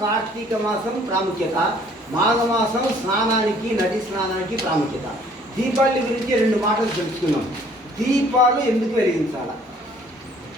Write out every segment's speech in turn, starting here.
కార్తీక మాసం ప్రాముఖ్యత మాఘమాసం స్నానానికి నది స్నానానికి ప్రాముఖ్యత. దీపావళి గురించి రెండు మాటలు తెలుసుకున్నాం దీపాలు ఎందుకు వెలిగించాలి?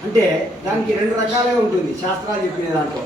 అంటే దానికి రెండు రకాలుగా ఉంటుంది శాస్త్రాలు చెప్పిన దాంట్లో.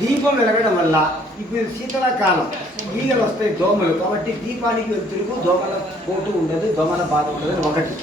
దీపం వెలగడం వల్ల ఇప్పుడు శీతలకాలం ఈగలు వస్తాయి దోమలు. కాబట్టి దీపానికి వెలుతురుకు దోమల పోటు ఉండదు దోమల బాధ ఉండదు ఒకటి.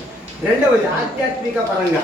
రెండవది ఆధ్యాత్మిక పరంగా.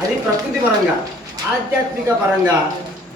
అది ప్రకృతి పరంగా. ఆధ్యాత్మిక పరంగా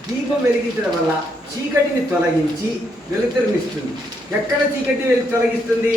దీపం వెలిగించడం వల్ల చీకటిని తొలగించి వెలుతురునిస్తుంది. ఎక్కడ చీకటి వెలు తొలగిస్తుంది?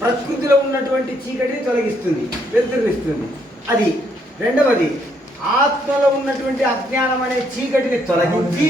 ప్రకృతిలో ఉన్నటువంటి చీకటిని తొలగిస్తుంది వెలుతురునిస్తుంది. అది రెండవది ఆత్మలో ఉన్నటువంటి అజ్ఞానం అనే చీకటిని తొలగించి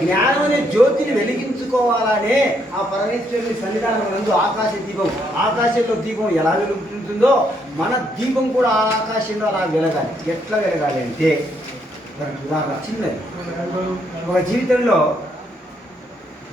జ్ఞానం అనే జ్యోతిని వెలిగించుకోవాలనే ఆ పరమేశ్వరుని సన్నిధానం నందు ఆకాశ దీపం. ఆకాశంలో దీపం ఎలా వెలుగుతుందో మన దీపం కూడా ఆ ఆకాశంలో అలా వెలగాలి. ఎట్లా వెలగాలి అంటే దానికి ఉదాహరణ చిన్నది. ఒక జీవితంలో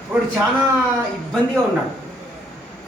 వాడు చాలా ఇబ్బందిగా ఉన్నాడు.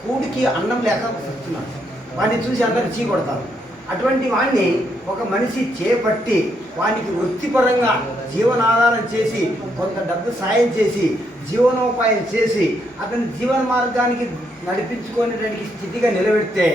కూడికి అన్నం లేక వస్తున్నాడు. వాడిని చూసి అందరూ చీ కొడతారు. అటువంటి వాడిని ఒక మనిషి చేపట్టి వానికి వృత్తిపరంగా జీవనాధారం చేసి కొంత డబ్బు సాయం చేసి జీవనోపాయం చేసి అతని జీవన మార్గానికి నడిపించుకునేటువంటి స్థితిగా నిలబెడితే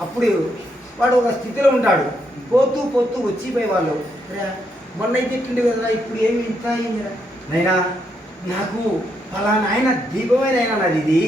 అప్పుడు వాడు ఒక స్థితిలో ఉంటాడు. పోతూ పోతూ వచ్చిపోయే వాళ్ళు మొన్న అయితే ఇట్లుండే కదా ఇప్పుడు ఏమి ఇంత అయిందిరా? నైనా? నాకు ఫలానా ఆయన దీపమైన ఆయన నాది ఇది.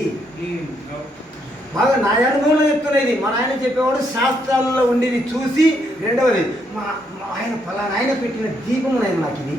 బాగా నా అనుభవంలో చెప్తున్నది. మా నాయన చెప్పేవాడు శాస్త్రాలలో ఉండేది చూసి రెండవది మా ఆయన ఫలానా ఆయన పెట్టిన దీపం నేను నాకు ఇది.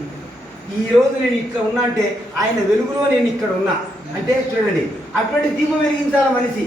ఈరోజు నేను ఇట్లా ఉన్నా అంటే ఆయన వెలుగులో నేను ఇక్కడ ఉన్నా. అంటే చూడండి అటువంటి దీపం వెలిగించాల మనిషి?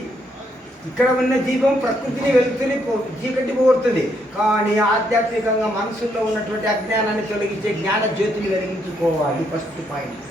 ఇక్కడ ఉన్న దీపం ప్రకృతిని వెలుగుతుంది చీకటి పోగొడుతుంది. కానీ ఆధ్యాత్మికంగా మనసులో ఉన్నటువంటి అజ్ఞానాన్ని తొలగించే జ్ఞాన జ్యోతిని వెలిగించుకోవాలి. ఫస్ట్ పాయింట్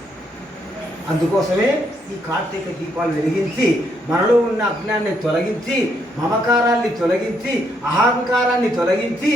అందుకోసమే ఈ కార్తీక దీపాలు వెలిగించి మనలో ఉన్న అజ్ఞాన్ని తొలగించి మమకారాన్ని తొలగించి అహంకారాన్ని తొలగించి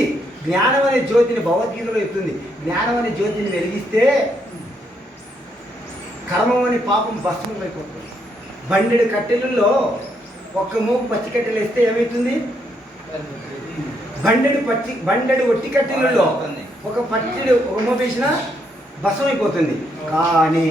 జ్ఞానం అనే జ్యోతిని భగవద్గీతలో చెప్తుంది. జ్ఞానం అనే జ్యోతిని వెలిగిస్తే కర్మం అనే పాపం భస్మం అయిపోతుంది బండెడు కట్టెలలో ఒక్క మూపు పచ్చి కట్టెలు వేస్తే ఏమవుతుంది? బండెడు పచ్చి బండెడు ఒట్టి కట్టెలలో ఒక పచ్చడి ఒక మూపు వేసినా అయిపోతుంది. కానీ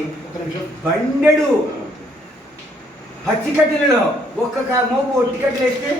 బండెడు పచ్చి కట్టెలలో ఒక్క మోపు ఒట్టి కట్టెలు వేస్తే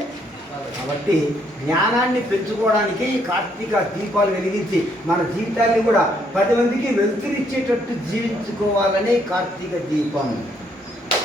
కాబట్టి జ్ఞానాన్ని పెంచుకోవడానికి ఈ కార్తీక దీపాలు వెలిగించి మన జీవితాన్ని కూడా పది మందికి వెలుతురిచ్చేటట్టు జీవించుకోవాలనే కార్తీక దీపం.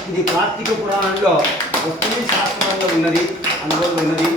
ఇది కార్తీక పురాణంలో భక్తుని శాస్త్రంలో ఉన్నది అందులో ఉన్నది.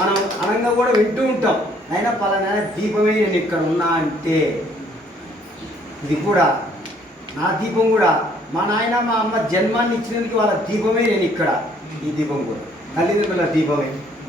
మనం అనంగా కూడా వింటూ ఉంటాం. అయినా పలానా దీపమే నేను ఇక్కడ ఉన్నా అంటే ఇది కూడా నా దీపం కూడా మా నాయన మా అమ్మ జన్మాన్ని ఇచ్చినందుకు వాళ్ళ దీపమే నేను ఇక్కడ ఈ దీపం కూడా. తల్లిదండ్రుల దీపమే.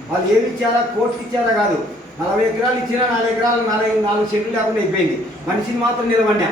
వాళ్ళు ఏమి ఇచ్చారా కోట్లు ఇచ్చారా కాదు. నలభై ఎకరాలు ఇచ్చినా నాలుగు ఎకరాలు నాలుగు నాలుగు చెట్లు లేకుండా అయిపోయింది. మనిషిని మాత్రం నిలబడినా.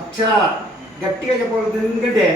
అక్షరాల. గట్టిగా చెప్పగలుగుతుంది ఎందుకంటే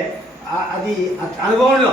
అది అనుభవంలో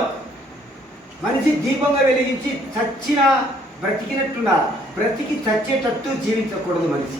మనిషి దీపంగా వెలిగించి చచ్చిన బ్రతికినట్టున్నారు. బ్రతికి చచ్చేటట్టు జీవించకూడదు మనిషి.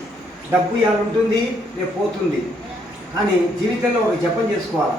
డబ్బు ఇవాళ ఉంటుంది రేపు పోతుంది. కానీ జీవితంలో ఒక జపం చేసుకోవాలి.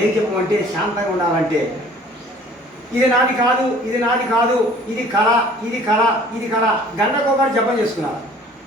ఏం జపం అంటే శాంతంగా ఉండాలంటే ఇది నాది కాదు ఇది నాది కాదు ఇది కళ ఇది కళ ఇది కళ. గంటకొకటి జపం చేసుకున్నారు.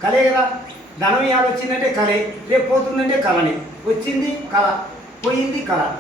కలే కదా. ధనం ఇవాళ వచ్చిందంటే కలే రేపు పోతుందంటే కళనే. వచ్చింది కళ పోయింది కళ.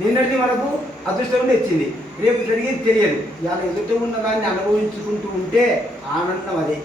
నిన్నటిది మనకు అదృష్టం ఇచ్చింది రేపు జరిగేది తెలియదు. ఇలా ఎదుట ఉన్న దాన్ని అనుభవించుకుంటూ ఉంటే ఆనందం అదే.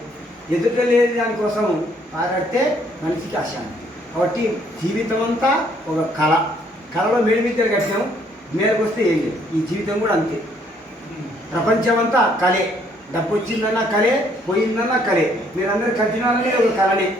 ఎదుట లేని దానికోసం పారాడితే మనిషికి అశాంతి. కాబట్టి జీవితం అంతా ఒక కళ. కళలో మేడిమిద్దరు కట్టాం మేరకు వస్తే ఏం లేదు. ఈ జీవితం కూడా అంతే. ప్రపంచమంతా కళే. డబ్బు వచ్చిందన్న కళే పోయిందన్న కళే. మీరందరూ కట్టినారనేది ఒక కళనే.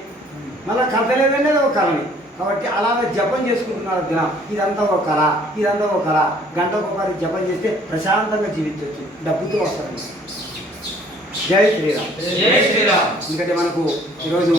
మళ్ళీ కథ ఒక కళనే. కాబట్టి అలాగే జపం చేసుకుంటున్నారు దినం ఇదంతా ఒక కళ ఇదంతా ఒక కళ. గంటకు ఒకసారి జపం చేస్తే ప్రశాంతంగా జీవించవచ్చు డబ్బుతో వస్తారు జై శ్రీరామ్. జై శ్రీరామ్. ఎందుకంటే మనకు ఈరోజు